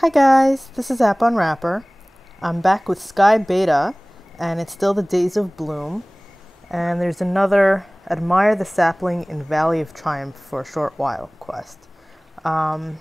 Hi guys, this is App Unwrapper. I'm back with Sky Beta, and it's still the Days of Bloom. And there's another Admire the Sapling in Valley of Triumph for a short while quest. Um,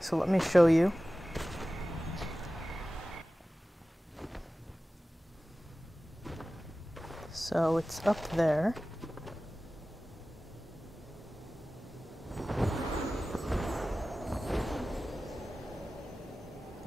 so let me show you. So it's up there.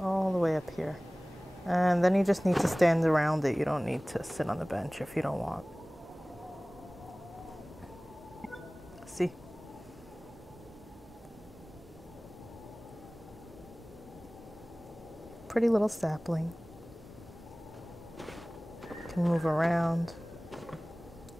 all the way up here. And then you just need to stand around it. You don't need to sit on the bench if you don't want. See? Pretty little sapling. Can move around.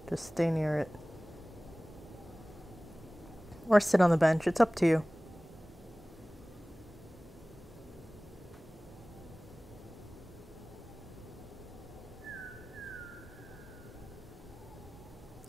Just stay near it. Or sit on the bench. It's up to you.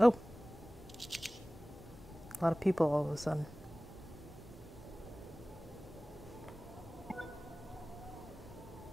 Oh. A lot of people all of a sudden.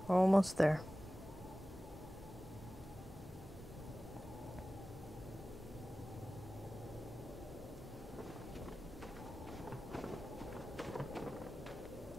We're Almost there.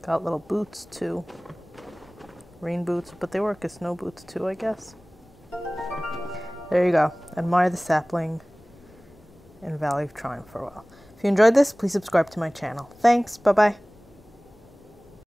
Got little boots too. Rain boots, but they work as snow boots too, I guess. There you go. Admire the sapling in Valley of Triumph for a while. If you enjoyed this, please subscribe to my channel. Thanks. Bye bye.